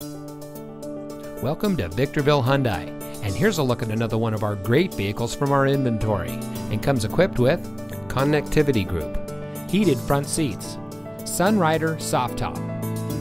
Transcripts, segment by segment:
Welcome to Victorville Hyundai, and here's a look at another one of our great vehicles from our inventory and comes equipped with connectivity group, heated front seats, Sunrider soft top,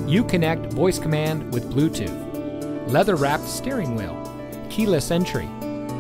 Uconnect voice command with Bluetooth, leather wrapped steering wheel, keyless entry,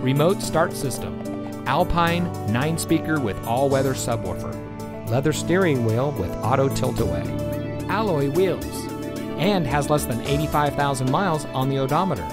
remote start system, Alpine 9 speaker with all weather subwoofer, leather steering wheel with auto tilt away, alloy wheels, and has less than 85,000 miles on the odometer.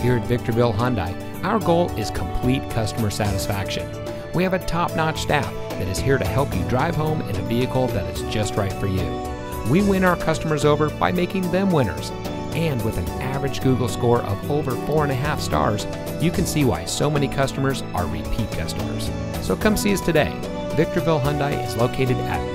Here at Victorville Hyundai, our goal is complete customer satisfaction. We have a top notch staff that is here to help you drive home in a vehicle that is just right for you. We win our customers over by making them winners. And with an average Google score of over 4.5 stars, you can see why so many customers are repeat customers. So come see us today. Victorville Hyundai is located at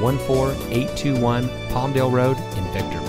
14821 Palmdale Road in Victorville.